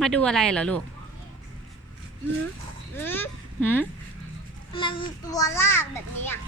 มาดูอะไรเหรอลูกอืมอืมหืมมันมีตัวลากแบบนี้อะ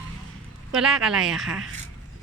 ตัวลากอะไรอะคะ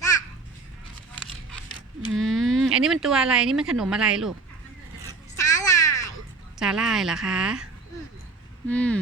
ลากอืมอันนี้มันตัวอะไรนี่มันขนมอะไรลูกสาหร่ายจาล่ายเหรอคะ อืมอืม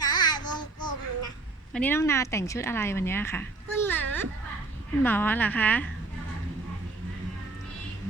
สาหร่ายวงกลมนะวันนี้น้องนาแต่งชุดอะไรวันเนี้ยค่ะคุณหมอคุณหมอเหรอคะ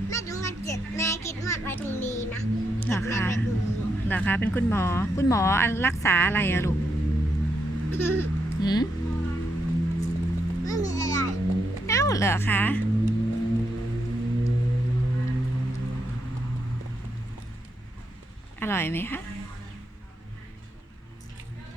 แม่ดูงานเจ็บแม่คิดว่าไว้ตรงนี้นะเหรอแม่คะไว้ตรงนี้เหรอคะ เป็นคุณหมอ คุณหมอรักษาอะไรอะลูกหืมไม่มีอะไรเอ้าเหรอคะอร่อยไหมคะ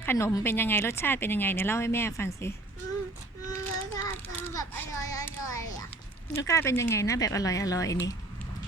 ขนมเป็นยังไงรสชาติเป็นยังไงเนี่ยเล่าให้แม่ฟังสิ อืมอืมรสชาติเป็นแบบอร่อยอร่อย อะรสชาติเป็นยังไงนะแบบอร่อยอร่อยนี่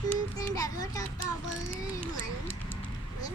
อืมเป็นแบบรสชาติสตรอเบอรี่เหมือนเหมือน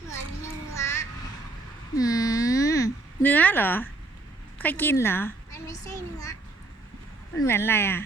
เหมือนเนื้ออืมเนื้อเหรอเคยกินเหรอ มันไม่ใช่เนื้อ มันเหมือนอะไรอะ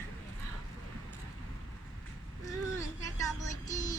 อืมสตรอเบอรี่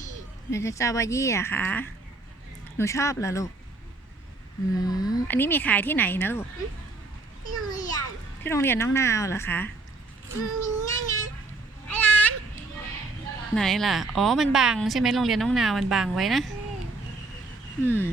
หนูจะจาวายี่อะคะ หนูชอบเหรอลูก อืม อันนี้มีขายที่ไหนนะลูกที่โรงเรียน ที่โรงเรียนน้องนาวเหรอคะอืมมีง่ายไงร้านไหนล่ะ อ๋อ มันบังใช่ไหมโรงเรียนน้องนาวมันบังไว้นะ อืม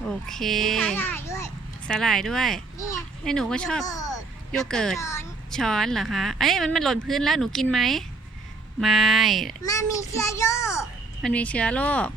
โอเคสาหร่ายด้วยสลายด้วยนี่ไงแม่หนูก็ชอบโยเกิร์ตช้อนช้อนเหรอคะ เอ้ยมันมันหล่นพื้นแล้วหนูกินไหม ไม่ มันมีเชื้อโรค มันมีเชื้อโรค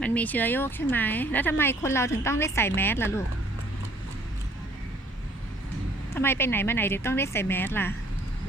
มันมีเชื้อโรคใช่ไหม แล้วทำไมคนเราถึงต้องได้ใส่แมสล่ะลูกทำไมไปไหนมาไหนถึงต้องได้ใส่แมสล่ะ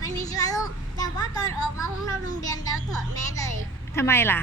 มันมีเชื้อโรคแต่ว่าตอนออกมาห้องเราโรงเรียนแล้วถอดแมสเลยทำไมล่ะ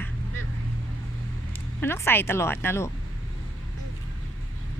มันต้องใส่ตลอดนะลูก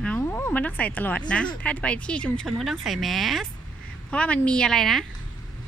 เอ้ามันต้องใส่ตลอดนะ ถ้าไปที่ชุมชนมันก็ต้องใส่แมส เพราะว่ามันมีอะไรนะ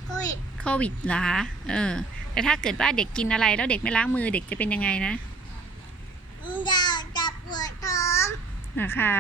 โควิด โควิดเหรอคะ เออ แต่ถ้าเกิดว่าเด็กกินอะไรแล้วเด็กไม่ล้างมือเด็กจะเป็นยังไงนะ อยากจะปวดท้อง นะคะ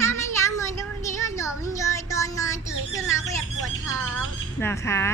ถ้าไม่ล้างมือจะกินขนมเยอะตอนนอนตื่นขึ้นมาก็อยากปวดท้องเหรอคะ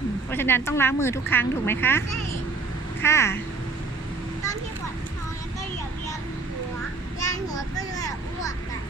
อืมเพราะฉะนั้นต้องล้างมือทุกครั้งถูกไหมคะ ใช่ค่ะ ตอนที่ปวดท้องแล้วก็อยากเวียนหัวเวียนหัวก็เลยอยากอ้วกอะ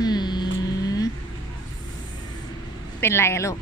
อืม เป็นไรอะลูก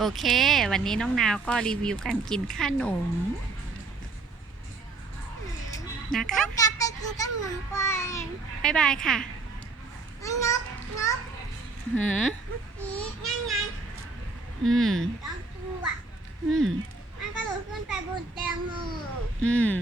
โอเค วันนี้น้องนาวก็รีวิวการกินขนมนะก็คะกลับไปกินขนมปังบ๊ายบายค่ะนกนกหือเมื่อกี้นั่นไงอืมตอนตัวอืมมันก็หลุดขึ้นไปบนแตงโมอืม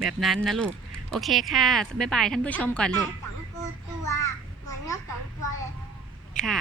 แบบนั้นนะลูก โอเคค่ะบ๊ายบายท่านผู้ชมก่อนลูกสองตัวตัวเหมือนนกสองตัวเลยค่ะ